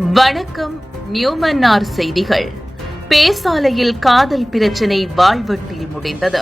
வணக்கம் நியூமன்னார் செய்திகள். பேசாலையில் காதல் பிரச்சினை வாழ்வெட்டில் முடிந்தது.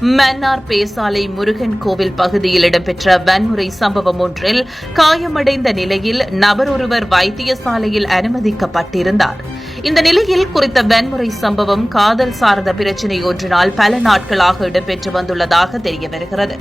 மன்னார் பேசாலை முருகன் கோவில் பகுதியில் இடம்பெற்ற வன்முறை சம்பவம் ஒன்றில் காயமடைந்த நிலையில் நபர் ஒருவர் வைத்தியசாலையில் அனுமதிக்கப்பட்டிருந்தார். இந்த நிலையில் குறித்த வன்முறை சம்பவம் காதல் சார்ந்த பிரச்சினை ஒன்றினால் பல நாட்களாக இடம்பெற்று வந்துள்ளதாக தெரியவருகிறது.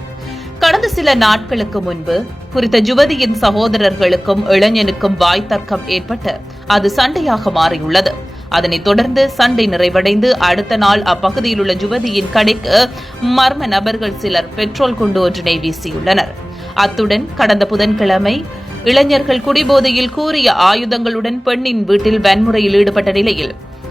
கடந்த சில நாட்களுக்கு முன்பு குறித்த யுவதியின் சகோதரர்களுக்கும் இளைஞனுக்கும் வாய் தர்க்கம் ஏற்பட்டு அது சண்டையாக மாறியுள்ளது. அதனைத் தொடர்ந்து சண்டை நிறைவடைந்து அடுத்த நாள் அப்பகுதியில் உள்ள யுவதியின் கடைக்கு மர்ம நபர்கள் சிலர் பெட்ரோல் குண்டு ஒன்றினை வீசியுள்ளனர். அத்துடன் கடந்த புதன்கிழமை இளைஞர்கள் குடிபோதையில் கூறிய ஆயுதங்களுடன் பெண்ணின் வீட்டில் வன்முறையில் ஈடுபட்ட நிலையில்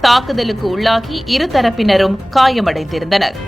தாக்குதலுக்கு உள்ளாகி இரு தரப்பினரும் காயமடைந்திருந்தனர்.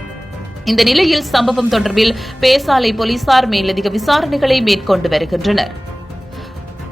இந்த நிலையில் சம்பவம் தொடர்பில் பேசாலை போலீசார் மேலதிக விசாரணைகளை மேற்கொண்டு வருகின்றனர்.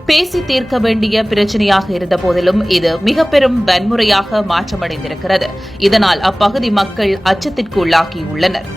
பேசி தீர்க்க வேண்டிய பிரச்சனையாக இருந்த போதிலும் இது மிக பெரும் வன்முறையாக மாற்றமடைந்திருக்கிறது. இதனால் அப்பகுதி மக்கள் அச்சத்திற்கு உள்ளாகியுள்ளனர்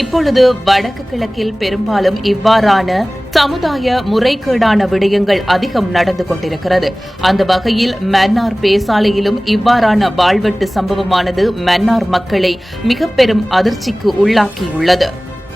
இப்பொழுது வடக்கு கிழக்கில் பெரும்பாலும் இவ்வாறான சமுதாய முறைகேடான விடயங்கள் அதிகம் நடந்து கொண்டிருக்கிறது. அந்த வகையில் மன்னார் பேசாலையிலும் இவ்வாறான வாழ்வெட்டு சம்பவமானது மன்னார் மக்களை மிக பெரும் அதிர்ச்சிக்கு உள்ளாக்கியுள்ளது.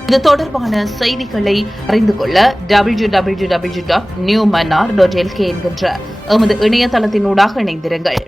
இது தொடர்பான செய்திகளை அறிந்து கொள்ள W W W dot new Mannar dot LK என்கின்ற எமது இணையதளத்தினூடாக இணைந்திருங்கள்.